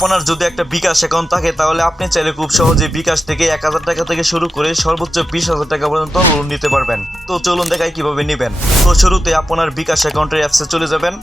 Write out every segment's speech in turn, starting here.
আপনার যদি একটা বিকাশ অ্যাকাউন্ট থাকে, তাহলে আপনি চাইলে খুব সহজে বিকাশ থেকে এক হাজার টাকা থেকে শুরু করে সর্বোচ্চ বিশ হাজার টাকা পর্যন্ত লোন নিতে পারবেন। তো চলুন দেখাই কীভাবে নেবেন। তো শুরুতে আপনার বিকাশ অ্যাকাউন্টের অ্যাপসে চলে যাবেন।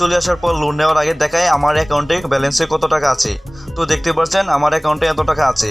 চলে আসার পর লোন নেওয়ার আগে দেখায় আমার অ্যাকাউন্টে ব্যালেন্সে কত টাকা আছে। তো দেখতে পাচ্ছেন, আমার অ্যাকাউন্টে এত টাকা আছে।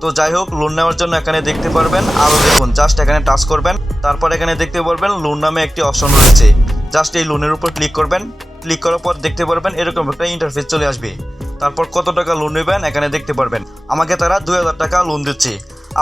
তো যাই হোক লোন নেওয়ার জন্য এখানে দেখতে পারবেন আরও দেখুন জাস্ট এখানে টাচ করবেন। তারপর এখানে দেখতে পারবেন লোন নামে একটি অপশন রয়েছে। জাস্ট এই লোনের উপর ক্লিক করবেন। ক্লিক করার পর দেখতে পারবেন, এরকম একটা ইন্টারফেস চলে আসবে। তারপর কত টাকা লোন নেবেন এখানে দেখতে পারবেন। আমাকে তারা দুই হাজার টাকা লোন দিচ্ছে।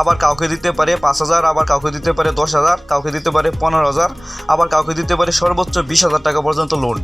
আবার কাউকে দিতে পারে পাঁচ হাজার, আবার কাউকে দিতে পারে দশ হাজার, কাউকে দিতে পারে পনেরো হাজার, আবার কাউকে দিতে পারে সর্বোচ্চ বিশ হাজার টাকা পর্যন্ত লোন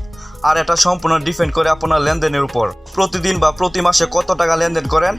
আর এটা সম্পূর্ণ ডিপেন্ড করে আপনার লেনদেনের উপর। প্রতিদিন বা প্রতি মাসে কত টাকা লেনদেন করেন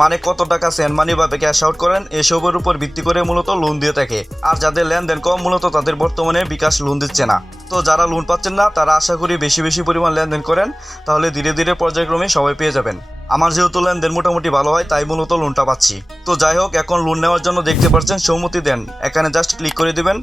মানে কত টাকা সেন্ড মানি বা ক্যাশ আউট করেন, এসবের উপর ভিত্তি করে মূলত লোন দিয়ে থাকে। আর যাদের লেনদেন কম, মূলত তাদের বর্তমানে বিকাশ লোন দিচ্ছে না। তো যারা লোন পাচ্ছেন না, তারা আশা করি বেশি বেশি পরিমাণ লেনদেন করেন, তাহলে ধীরে ধীরে পর্যায়ক্রমে সবাই পেয়ে যাবেন। আমার যেহেতু লেনদেন মোটামুটি ভালো হয়, তাই মূলত লোনটা পাচ্ছি। তো যাই হোক, এখন লোন নেওয়ার জন্য দেখতে পাচ্ছেন সৌমতি দেন। এখানে জাস্ট ক্লিক করে দিবেন,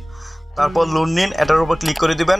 তারপর লোন নিন, এটার উপর ক্লিক করে দিবেন।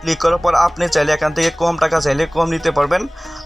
ক্লিক করার পর আপনি চাইলে এখান থেকে কম টাকা চাইলে কম নিতে পারবেন।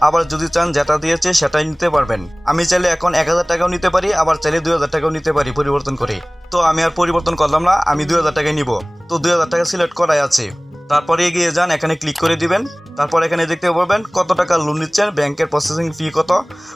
আবার যদি চান যেটা দিয়েছে সেটাই নিতে পারবেন। আমি চাইলে এখন এক হাজার টাকাও নিতে পারি, আবার চাইলে দুই হাজার টাকাও নিতে পারি পরিবর্তন করে। তো আমি আর পরিবর্তন করলাম না, আমি দুই হাজার টাকায় নিব। তো দুই হাজার টাকা সিলেক্ট করাই আছে। তারপরে এগিয়ে যান, এখানে ক্লিক করে দিবেন। তারপর এখানে দেখতে পারবেন কত টাকা লোন নিচ্ছেন ব্যাংকের প্রসেসিং ফি কত,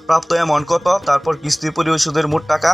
প্রাপ্ত অ্যামাউন্ট কত, তারপর কিস্তি পরিশোধের মোট টাকা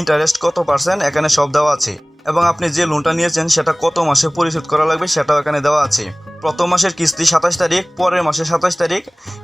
ইন্টারেস্ট কত পার্সেন্ট এখানে সব দেওয়া আছে। এবং আপনি যে লোনটা নিয়েছেন, সেটা কত মাসে পরিশোধ করা লাগবে সেটাও এখানে দেওয়া আছে। প্রথম মাসের কিস্তি সাতাশ তারিখ, পরের মাসে সাতাশ তারিখ,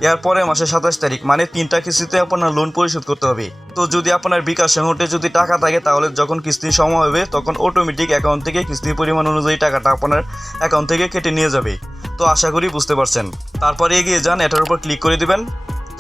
এর পরের মাসে সাতাশ তারিখ মানে তিনটা কিস্তিতে আপনার লোন পরিশোধ করতে হবে। তো যদি আপনার বিকাশ অ্যাকাউন্টে যদি টাকা থাকে, তাহলে যখন কিস্তির সময় হবে, তখন অটোমেটিক অ্যাকাউন্ট থেকে কিস্তির পরিমাণ অনুযায়ী টাকাটা আপনার অ্যাকাউন্ট থেকে কেটে নিয়ে যাবে। তো আশা করি বুঝতে পারছেন। তারপরে এগিয়ে যান, এটার উপর ক্লিক করে দিবেন।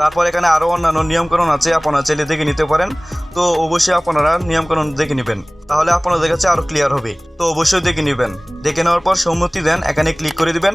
তারপর এখানে আরও অন্যান্য নিয়মকানুন আছে, আপনারা চাইলে দেখে নিতে পারেন। তো অবশ্যই আপনারা নিয়মকানুন দেখে নেবেন। তাহলে আপনাদের কাছে আরও ক্লিয়ার হবে। তো অবশ্যই দেখে নেবেন। দেখে নেওয়ার পর সম্মতি দেন, এখানে ক্লিক করে দিবেন।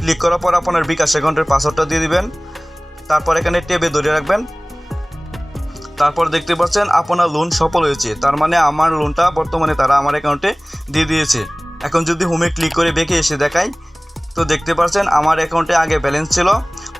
ক্লিক করার পর আপনার বিকাশ অ্যাকাউন্টের পাসওয়ার্ডটা দিয়ে দিবেন। তারপর এখানে টেবে ধরে রাখবেন। তারপর দেখতে পাচ্ছেন আপনার লোন সফল হয়েছে। তার মানে আমার লোনটা বর্তমানে তারা আমার অ্যাকাউন্টে দিয়ে দিয়েছে। এখন যদি হোমে ক্লিক করে বেঁকে এসে দেখাই তো দেখতে পাচ্ছেন আমার অ্যাকাউন্টে আগে ব্যালেন্স ছিল।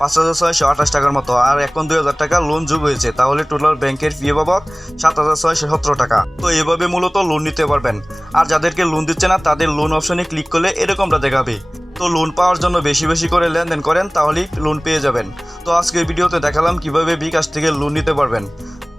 পাঁচ হাজার ছয়শো আঠাশ টাকার মতো। আর এখন দুই হাজার টাকা লোন যোগ হয়েছে, তাহলে টোটাল ব্যাংকের ফি বাবদ সাত হাজার ছয়শো সতেরো টাকা। তো এভাবে মূলত লোন নিতে পারবেন। আর যাদেরকে লোন দিচ্ছে না, তাদের লোন অপশনে ক্লিক করলে এরকমটা দেখাবে। তো লোন পাওয়ার জন্য বেশি বেশি করে লেনদেন করেন, তাহলেই লোন পেয়ে যাবেন। তো আজকের ভিডিওতে দেখালাম কীভাবে বিকাশ থেকে লোন নিতে পারবেন।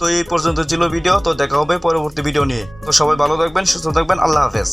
তো এই পর্যন্ত ছিল ভিডিও, তো দেখা হবে পরবর্তী ভিডিও নিয়ে। তো সবাই ভালো থাকবেন, সুস্থ থাকবেন, আল্লাহ হাফেজ।